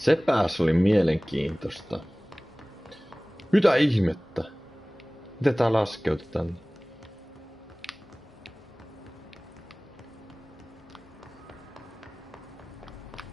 Se pääs oli mielenkiintoista. Mitä ihmettä? Miten tää laskeutui tänne?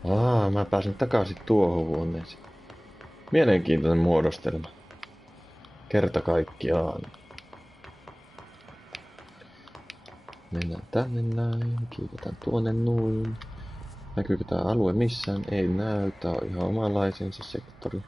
Aa, mä pääsin takaisin tuohon huoneeseen. Mielenkiintoinen muodostelma. Kerta kaikkiaan. Mennään tänne näin, kiivetään tuonne noin. Näkyykö tää alue missään? Ei näy, tää on ihan omanlaisensa sektori.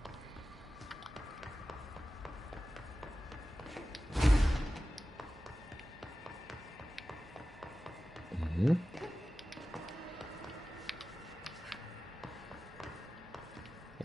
Mm-hmm.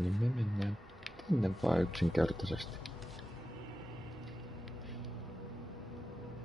Eli me mennään tänne vaan yksinkertaisesti.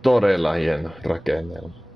Todella hieno rakennelma.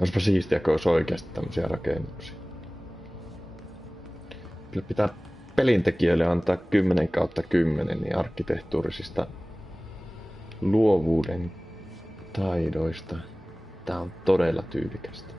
Olisipa siistiä, kun olisi oikeasti tämmöisiä rakennuksia. Pitää pelintekijöille antaa 10 kautta 10 niin arkkitehtuurisista luovuuden taidoista. Tää on todella tyylikästä.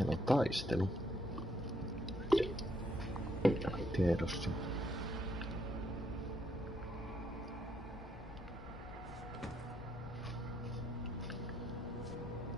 Meillä on taistelu. Tiedossa.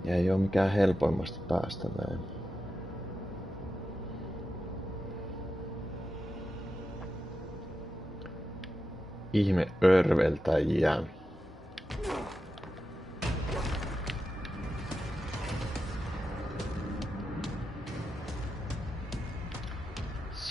Ja ei ole mikään helpoimmasta päästä näin. Ihme örveltäjiä.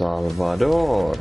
Salvador.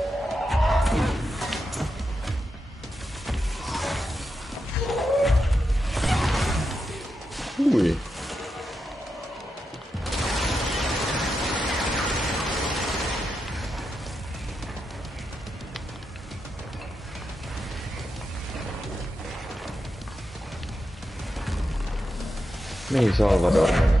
Mihin Salvador meni?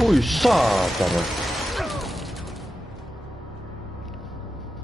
Ui saatana.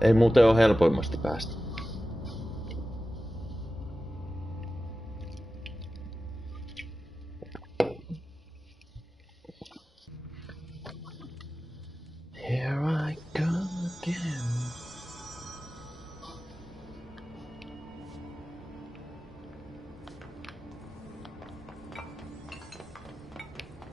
Ei muuten ole helpoimmasta päästä. Again.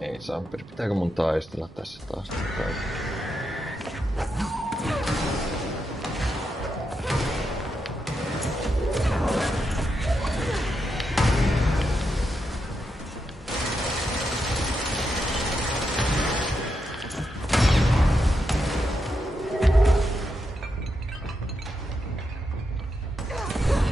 Ei Samperi, pitääkö mun taistella tässä taas?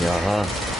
呀哈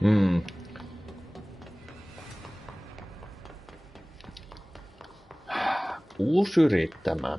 Hmm. Uusi yrittämä.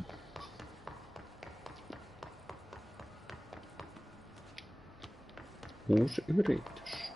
Uusi yritys.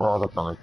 Ootapa nyt.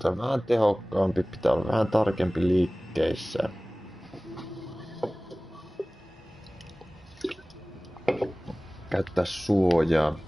Se on vähän tehokkaampi, pitää olla vähän tarkempi liikkeissä. Käyttää suojaa.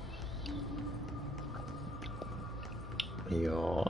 Joo.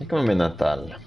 Ehkä me mennään tällä.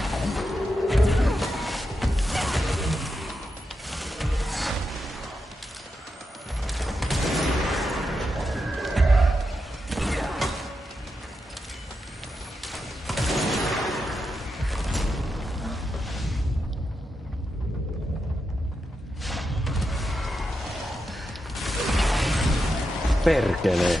Perkele.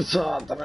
Saatana.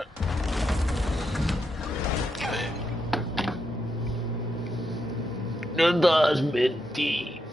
No taas mentiin.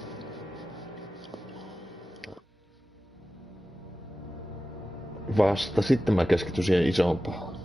Vasta sitten mä keskityn siihen isompaan.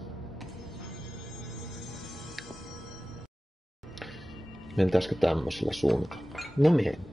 Mentäisikö tämmöisellä suunnalla? No niin.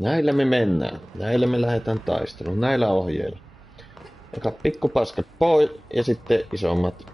Näillä me mennään. Näillä me lähdetään taisteluun. Näillä ohjeilla. Eka pikkupaskat pois ja sitten isommat.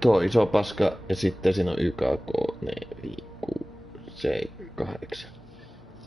Tuo iso paska ja sitten siinä on YKK, ne viikku, se kahdeksan.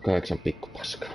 Kahdeksan pikkupaskaa.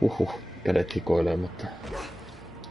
Uhu, kädet hikoilee, mutta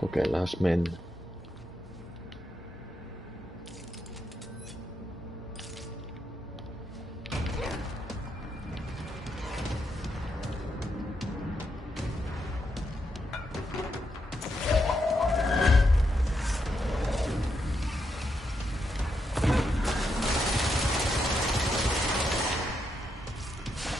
kokeillaan mennä.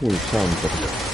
互相的。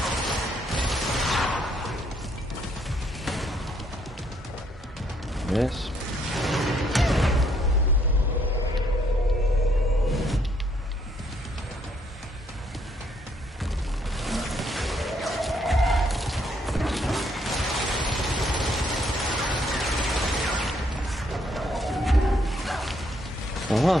啊，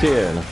谢谢了。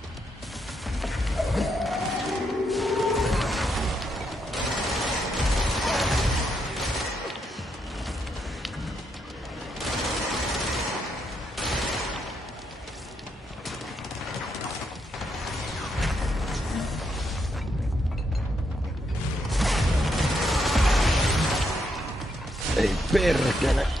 Ei perkele.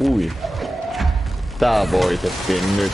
Ui. Tää voitettiin nyt.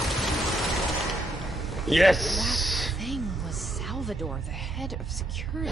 Yes! thing was Salvador, the head of security.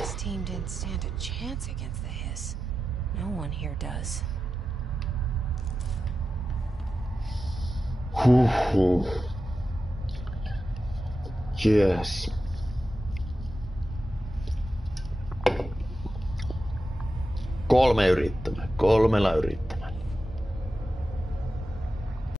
His team didn't stand a chance against the Hiss. No one here does. Yes. Kolme yrittämää. Kolmella yrittämää.